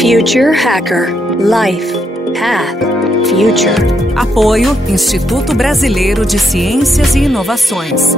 Future Hacker Life Path Future. Apoio Instituto Brasileiro de Ciências e Inovações.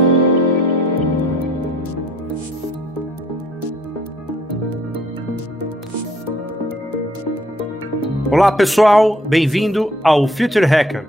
Olá pessoal, bem-vindo ao Future Hacker.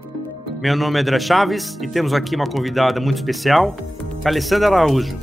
Meu nome é André Chaves e temos aqui uma convidada muito especial, Alessandra Araújo.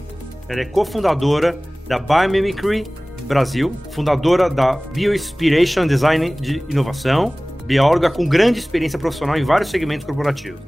Ela é cofundadora da Biomimicry Brasil, fundadora da Bioinspiration Design de Inovação, bióloga com grande experiência profissional em vários segmentos corporativos.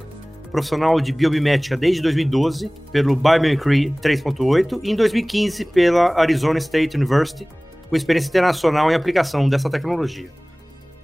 Profissional de biomimética desde 2012 pelo Biomimicry 3.8 e em 2015 pela Arizona State University, com experiência internacional em aplicação dessa tecnologia.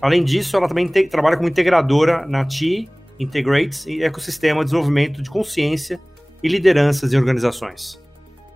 Além disso, ela também trabalha como integradora na TI Integrates e ecossistema de desenvolvimento de consciência e lideranças em organizações.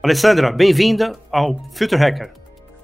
Alessandra, bem-vinda ao Future Hacker.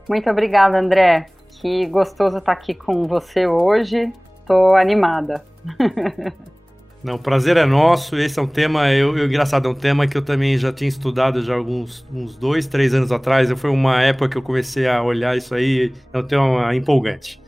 Muito obrigada, André. Que gostoso estar aqui com você hoje. Estou animada. Não, o prazer é nosso. Esse é um tema, eu, eu, engraçado, é um tema que eu também já tinha estudado já alguns uns dois, três anos atrás. Foi uma época que eu comecei a olhar isso aí. É um tema empolgante.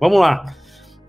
Vamos lá.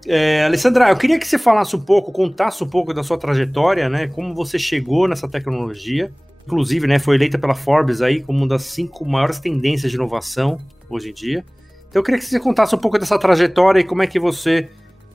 É, Alessandra, eu queria que você falasse um pouco, contasse um pouco da sua trajetória, né? Como você chegou nessa tecnologia. Inclusive, né, foi eleita pela Forbes aí como uma das cinco maiores tendências de inovação hoje em dia. Então eu queria que você contasse um pouco dessa trajetória e como é que você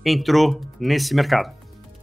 entrou nesse mercado.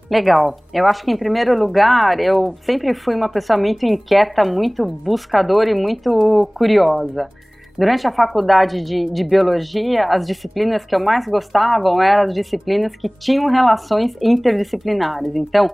Legal. Eu acho que, em primeiro lugar, eu sempre fui uma pessoa muito inquieta, muito buscadora e muito curiosa. Durante a faculdade de, de, biologia, as disciplinas que eu mais gostava eram as disciplinas que tinham relações interdisciplinares. Então,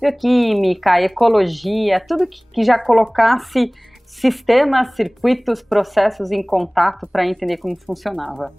bioquímica, ecologia, tudo que, que já colocasse sistemas, circuitos, processos em contato para entender como funcionava.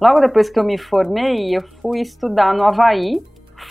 Logo depois que eu me formei, eu fui estudar no Havaí,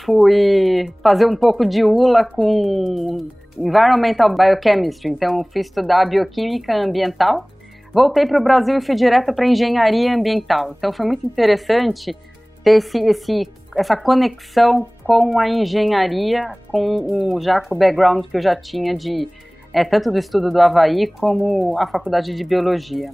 fui fazer um pouco de ULA com Environmental Biochemistry, então fui estudar bioquímica ambiental Voltei para o Brasil e fui direto para engenharia ambiental. Então foi muito interessante ter esse, esse, essa conexão com a engenharia, com o já com o background que eu já tinha de é, tanto do estudo do Havaí como a faculdade de biologia.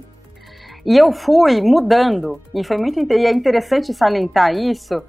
E eu fui mudando, e foi muito e é interessante salientar isso,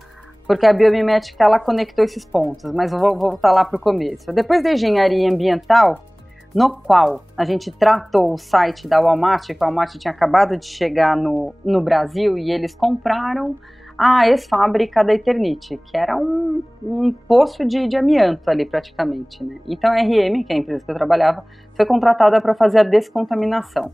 porque a biomimética ela conectou esses pontos, mas eu vou voltar lá para o começo. Depois da engenharia ambiental, no qual a gente tratou o site da Walmart, que a Walmart tinha acabado de chegar no, no Brasil e eles compraram a ex-fábrica da Eternite, que era um, um poço de, de, amianto ali praticamente. Né? Então a RM, que é a empresa que eu trabalhava, foi contratada para fazer a descontaminação.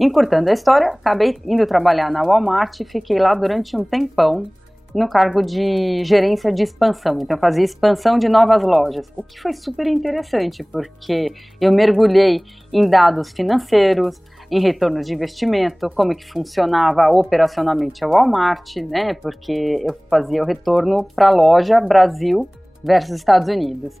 Encurtando a história, acabei indo trabalhar na Walmart, fiquei lá durante um tempão, no cargo de gerência de expansão. Então, fazia expansão de novas lojas, o que foi super interessante, porque eu mergulhei em dados financeiros, em retornos de investimento, como que funcionava operacionalmente a Walmart, né? Porque eu fazia o retorno para a loja Brasil versus Estados Unidos.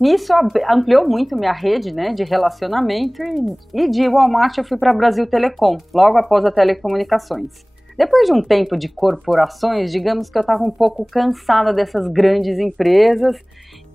Nisso ampliou muito minha rede né, de relacionamento e, e de Walmart eu fui para Brasil Telecom, logo após a telecomunicações. Depois de um tempo de corporações, digamos que eu estava um pouco cansada dessas grandes empresas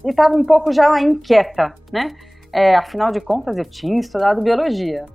e estava um pouco já inquieta, né? É, afinal de contas, eu tinha estudado biologia.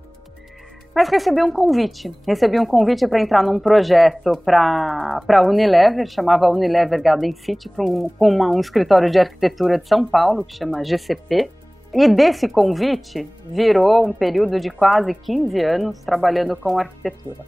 Mas recebi um convite. Recebi um convite para entrar num projeto para a Unilever, chamava Unilever Garden City, um, com uma, um escritório de arquitetura de São Paulo, que chama GCP. E desse convite virou um período de quase 15 anos trabalhando com arquitetura.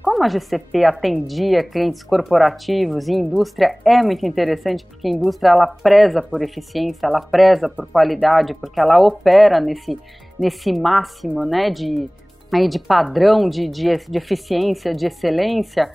Como a GCP atendia clientes corporativos e indústria é muito interessante porque a indústria ela preza por eficiência, ela preza por qualidade, porque ela opera nesse, nesse máximo né, de, aí de padrão de, de, de eficiência, de excelência.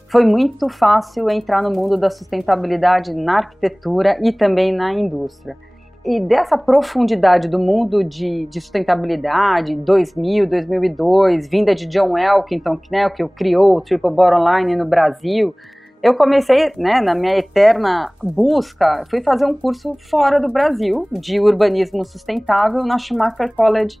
Foi muito fácil entrar no mundo da sustentabilidade na arquitetura e também na indústria e dessa profundidade do mundo de, de, sustentabilidade, 2000, 2002, vinda de John Elkington, que, né, que criou o Triple Bottom Line no Brasil, eu comecei, né, na minha eterna busca, fui fazer um curso fora do Brasil, de urbanismo sustentável, na Schumacher College,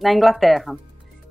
na Inglaterra.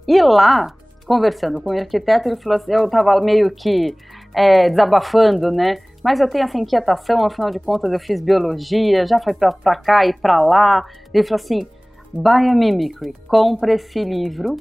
E lá, conversando com o arquiteto, ele falou assim, eu estava meio que é, desabafando, né, mas eu tenho essa inquietação, afinal de contas eu fiz biologia, já foi para cá e para lá. Ele falou assim: Biomimicry, compra esse livro,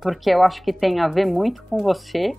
porque eu acho que tem a ver muito com você.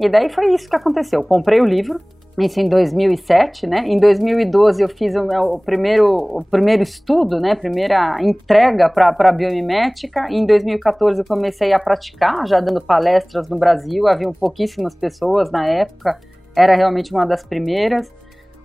E daí foi isso que aconteceu. Eu comprei o livro, isso em 2007, né? Em 2012 eu fiz o, meu, primeiro, o primeiro estudo, né? Primeira entrega para a biomimética. Em 2014 eu comecei a praticar, já dando palestras no Brasil. Haviam pouquíssimas pessoas na época. Era realmente uma das primeiras.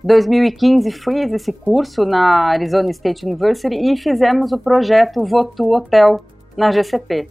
2015 fiz esse curso na Arizona State University e fizemos o projeto Votu Hotel na GCP.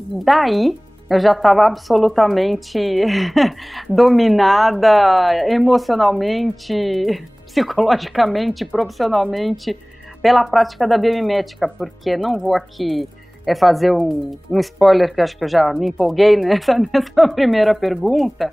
Daí eu já estava absolutamente dominada emocionalmente, psicologicamente, profissionalmente pela prática da biomimética, porque não vou aqui é fazer um, um spoiler que acho que eu já me empolguei nessa, nessa primeira pergunta,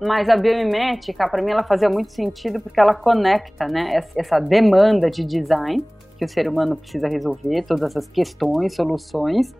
mas a biomimética, para mim, ela fazia muito sentido porque ela conecta né, essa demanda de design que o ser humano precisa resolver, todas as questões, soluções,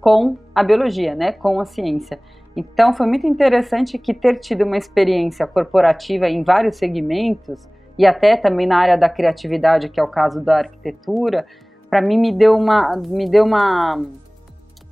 com a biologia, né, com a ciência. Então foi muito interessante que ter tido uma experiência corporativa em vários segmentos e até também na área da criatividade, que é o caso da arquitetura, para mim me deu uma me deu uma,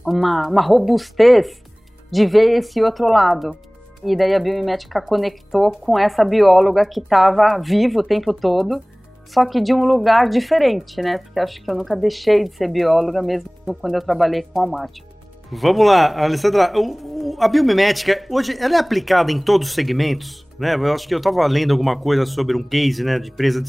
uma uma robustez de ver esse outro lado. E daí a biomimética conectou com essa bióloga que estava viva o tempo todo, só que de um lugar diferente, né? Porque acho que eu nunca deixei de ser bióloga, mesmo quando eu trabalhei com a Mate. Vamos lá, Alessandra. O, o, a biomimética, hoje, ela é aplicada em todos os segmentos? Né? Eu acho que eu estava lendo alguma coisa sobre um case né, de empresa de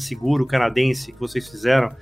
seguro canadense que vocês fizeram.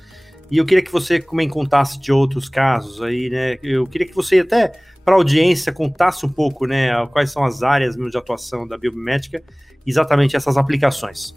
E eu queria que você também contasse de outros casos aí, né? Eu queria que você até para a audiência contasse um pouco, né, quais são as áreas de atuação da biomimética, exatamente essas aplicações.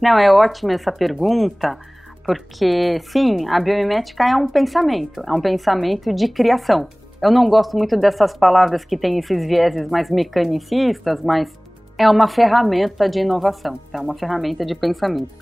Não, é ótima essa pergunta, porque sim, a biomimética é um pensamento, é um pensamento de criação. Eu não gosto muito dessas palavras que têm esses vieses mais mecanicistas, mas é uma ferramenta de inovação, é uma ferramenta de pensamento.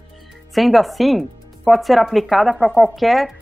Sendo assim, pode ser aplicada para qualquer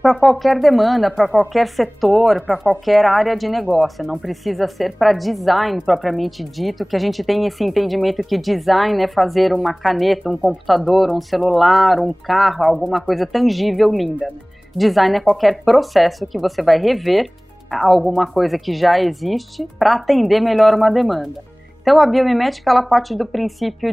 para qualquer demanda, para qualquer setor, para qualquer área de negócio. Não precisa ser para design propriamente dito, que a gente tem esse entendimento que design é fazer uma caneta, um computador, um celular, um carro, alguma coisa tangível, linda. Né? Design é qualquer processo que você vai rever alguma coisa que já existe para atender melhor uma demanda. Então a biomimética ela parte do princípio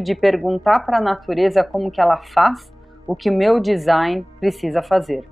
de perguntar para a natureza como que ela faz o que o meu design precisa fazer.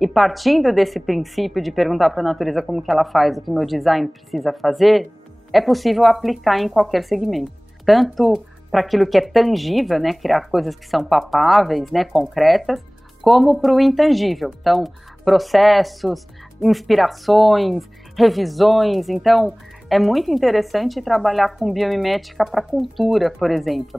E partindo desse princípio de perguntar para a natureza como que ela faz o que meu design precisa fazer, é possível aplicar em qualquer segmento. Tanto para aquilo que é tangível, né, criar coisas que são papáveis, né, concretas, como para o intangível. Então, processos, inspirações, revisões. Então, é muito interessante trabalhar com biomimética para cultura, por exemplo,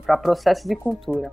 para processos de cultura.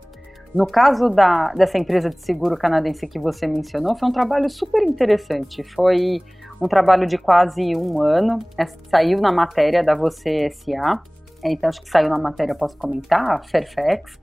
No caso da, dessa empresa de seguro canadense que você mencionou, foi um trabalho super interessante. Foi um trabalho de quase um ano, é, saiu na matéria da Você SA, então acho que saiu na matéria, posso comentar, Fairfax.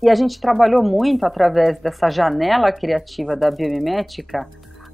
E a gente trabalhou muito através dessa janela criativa da biomimética,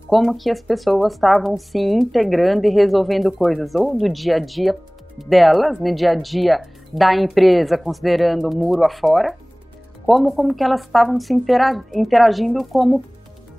como que as pessoas estavam se integrando e resolvendo coisas ou do dia a dia delas, no né, dia a dia da empresa, considerando o muro afora, como, como que elas estavam se interagindo como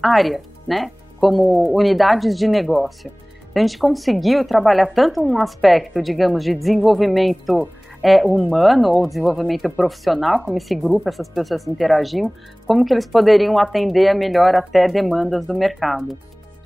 área, né? como unidades de negócio. Então, a gente conseguiu trabalhar tanto um aspecto, digamos, de desenvolvimento é, humano ou desenvolvimento profissional, como esse grupo, essas pessoas interagiam, como que eles poderiam atender melhor até demandas do mercado.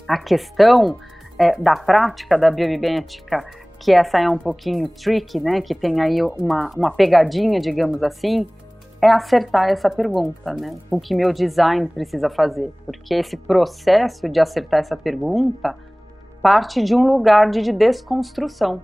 A questão é, da prática da biomimética, que essa é um pouquinho tricky, né, que tem aí uma, uma pegadinha, digamos assim, é acertar essa pergunta, né? O que meu design precisa fazer? Porque esse processo de acertar essa pergunta parte de um lugar de, desconstrução.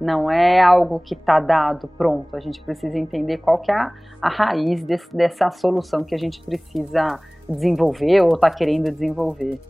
Não é algo que está dado, pronto. A gente precisa entender qual que é a, a raiz desse, dessa solução que a gente precisa desenvolver ou está querendo desenvolver.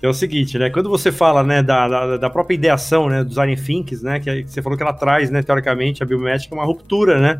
É o seguinte, né? Quando você fala, né, da, da, da própria ideação, né, do design thinking, né, que você falou que ela traz, né, teoricamente, a biométrica uma ruptura, né,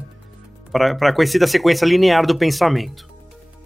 para a sequência linear do pensamento.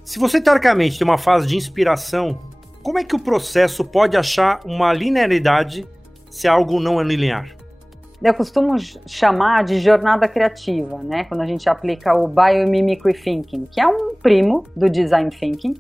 Se você teoricamente tem uma fase de inspiração, como é que o processo pode achar uma linearidade se algo não é linear? Eu costumo chamar de jornada criativa, né? Quando a gente aplica o biomimicry thinking, que é um primo do design thinking,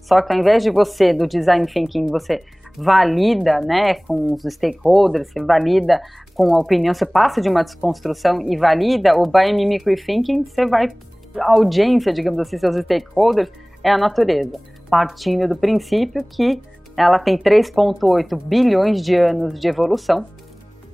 só que ao invés de você do design thinking você valida, né, com os stakeholders, você valida com a opinião, você passa de uma desconstrução e valida o biomimicry thinking, você vai audiência, digamos assim, seus stakeholders, é a natureza, partindo do princípio que ela tem 3,8 bilhões de anos de evolução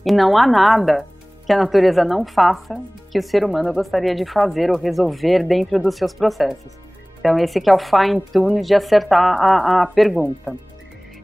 e não há nada que a natureza não faça que o ser humano gostaria de fazer ou resolver dentro dos seus processos. Então, esse que é o fine tune de acertar a, a pergunta.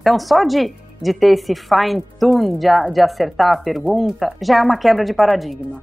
Então, só de, de ter esse fine tune de, de acertar a pergunta já é uma quebra de paradigma.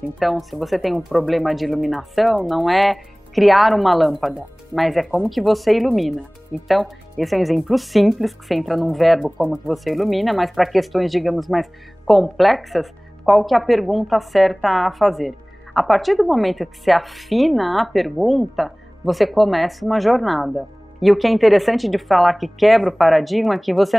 Então, se você tem um problema de iluminação, não é criar uma lâmpada, mas é como que você ilumina. Então, esse é um exemplo simples, que você entra num verbo como que você ilumina, mas para questões, digamos, mais complexas, qual que é a pergunta certa a fazer? A partir do momento que você afina a pergunta, você começa uma jornada. E o que é interessante de falar que quebra o paradigma é que você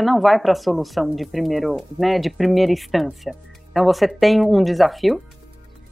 não vai para a solução de primeiro, né, de primeira instância. Então você tem um desafio,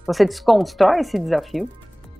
você desconstrói esse desafio,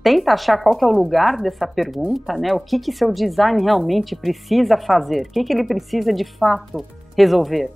tenta achar qual que é o lugar dessa pergunta, né? O que que seu design realmente precisa fazer? O que que ele precisa de fato resolver?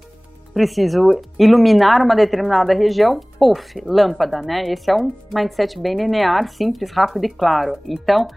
Preciso iluminar uma determinada região, puff, lâmpada, né? Esse é um mindset bem linear, simples, rápido e claro. Então,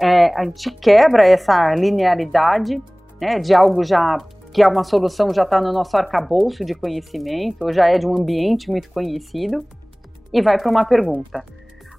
é, a gente quebra essa linearidade né, de algo já que é uma solução já está no nosso arcabouço de conhecimento, ou já é de um ambiente muito conhecido, e vai para uma pergunta.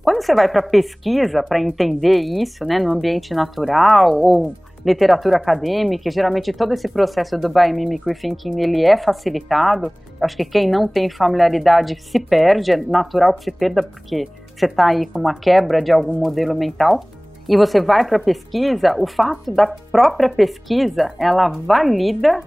Quando você vai para pesquisa para entender isso, né, no ambiente natural ou literatura acadêmica, geralmente todo esse processo do biomimicry thinking ele é facilitado. acho que quem não tem familiaridade se perde, é natural que se perda porque você está aí com uma quebra de algum modelo mental e você vai para a pesquisa, o fato da própria pesquisa, ela valida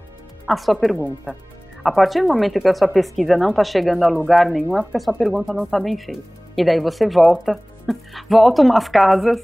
a sua pergunta. A partir do momento que a sua pesquisa não está chegando a lugar nenhum, é porque a sua pergunta não está bem feita. E daí você volta, volta umas casas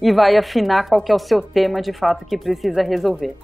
e vai afinar qual que é o seu tema de fato que precisa resolver.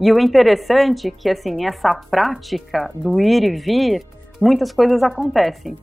E o interessante é que assim, essa prática do ir e vir, muitas coisas acontecem.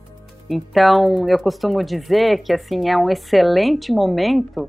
Então, eu costumo dizer que assim é um excelente momento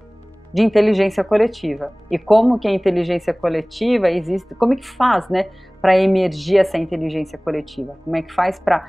de inteligência coletiva. E como que a inteligência coletiva existe, como é que faz, né, para emergir essa inteligência coletiva? Como é que faz para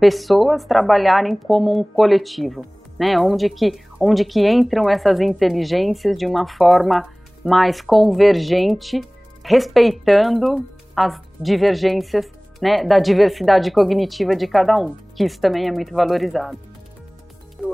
pessoas trabalharem como um coletivo, né? Onde que onde que entram essas inteligências de uma forma mais convergente, respeitando as divergências, né, da diversidade cognitiva de cada um, que isso também é muito valorizado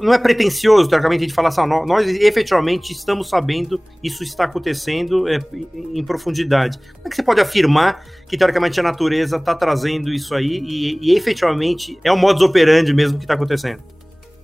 não é pretencioso, teoricamente, a gente falar assim, nós, efetivamente estamos sabendo isso está acontecendo é, em, em, profundidade. Como é que você pode afirmar que, teoricamente, a natureza está trazendo isso aí e, e, efetivamente é o modus operandi mesmo que está acontecendo?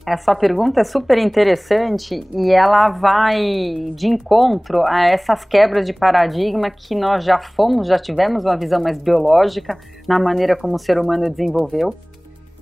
Essa pergunta é super interessante e ela vai de encontro a essas quebras de paradigma que nós já fomos, já tivemos uma visão mais biológica na maneira como o ser humano desenvolveu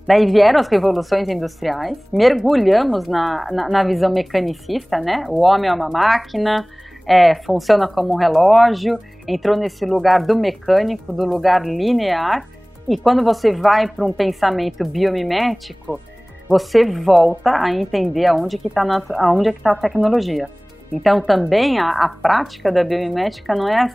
Daí vieram as revoluções industriais, mergulhamos na, na, na visão mecanicista, né? O homem é uma máquina, é, funciona como um relógio, entrou nesse lugar do mecânico, do lugar linear, e quando você vai para um pensamento biomimético, você volta a entender aonde que está aonde é que tá a tecnologia. Então também a, a, prática da biomimética não é,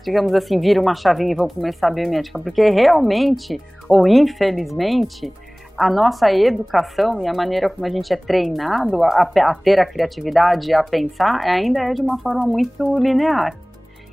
digamos assim, vira uma chavinha e vou começar a biomimética, porque realmente ou infelizmente a nossa educação e a maneira como a gente é treinado a, a ter a criatividade, a pensar, ainda é de uma forma muito linear.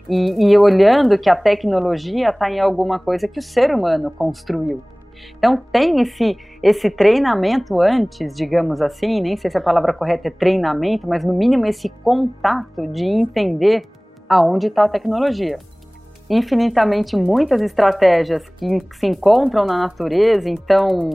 E, e olhando que a tecnologia está em alguma coisa que o ser humano construiu. Então tem esse, esse treinamento antes, digamos assim, nem sei se a palavra correta é treinamento, mas no mínimo esse contato de entender aonde está a tecnologia infinitamente muitas estratégias que se encontram na natureza, então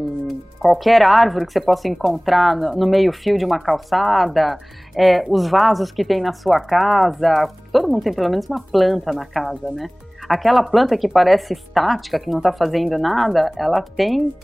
qualquer árvore que você possa encontrar no meio-fio de uma calçada, é, os vasos que tem na sua casa, todo mundo tem pelo menos uma planta na casa, né? Aquela planta que parece estática, que não está fazendo nada, ela tem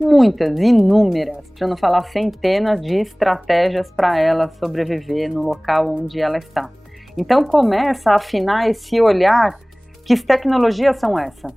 muitas, inúmeras, para não falar centenas de estratégias para ela sobreviver no local onde ela está. Então começa a afinar esse olhar que tecnologias são essas?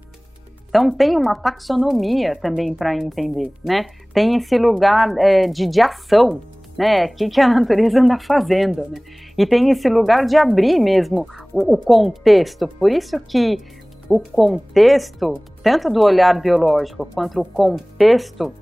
Então tem uma taxonomia também para entender, né? Tem esse lugar é, de, de ação, né? O que, que a natureza anda fazendo, né? E tem esse lugar de abrir mesmo o, o contexto. Por isso que o contexto, tanto do olhar biológico quanto o contexto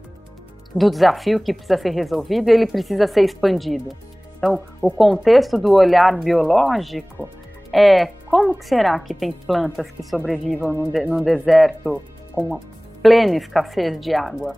do desafio que precisa ser resolvido, ele precisa ser expandido. Então, o contexto do olhar biológico é como que será que tem plantas que sobrevivam no, de, no deserto com plena escassez de água?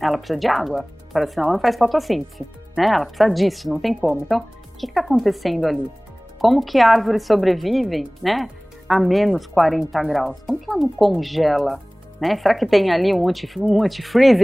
Ela precisa de água, para senão ela não faz fotossíntese, né? Ela precisa disso, não tem como. Então, o que está acontecendo ali? Como que árvores sobrevivem, né? A menos 40 graus? Como que ela não congela? Né? Será que tem ali um anti-freezing um anti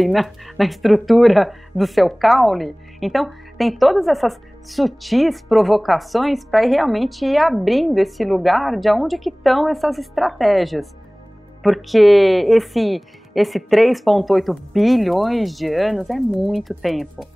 na, na estrutura do seu caule? Então, tem todas essas sutis provocações para realmente ir abrindo esse lugar de onde que estão essas estratégias. Porque esse, esse 3,8 bilhões de anos é muito tempo.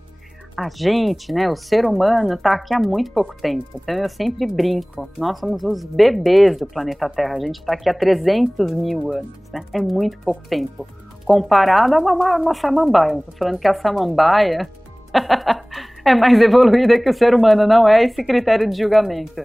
A gente, né, o ser humano, está aqui há muito pouco tempo. Então eu sempre brinco, nós somos os bebês do planeta Terra. A gente está aqui há 300 mil anos. Né? É muito pouco tempo. Comparado a uma, uma, uma samambaia. Estou falando que a samambaia é mais evoluída que o ser humano, não é esse critério de julgamento.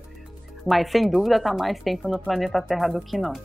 Mas sem dúvida está mais tempo no planeta Terra do que nós.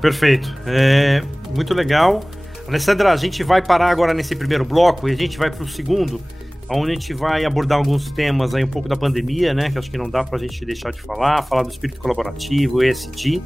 Perfeito. É, muito legal. Alessandra, a gente vai parar agora nesse primeiro bloco e a gente vai para o segundo, onde a gente vai abordar alguns temas aí um pouco da pandemia, né? Que acho que não dá para a gente deixar de falar, falar do espírito colaborativo, ESG,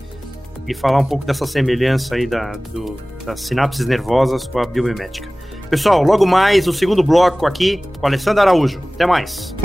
e falar um pouco dessa semelhança aí da, do, das sinapses nervosas com a biomimética. Pessoal, logo mais o segundo bloco aqui com Alessandra Araújo. Até mais.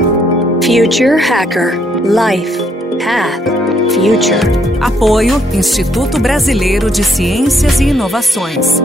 Future Hacker Life Path Future. Apoio Instituto Brasileiro de Ciências e Inovações.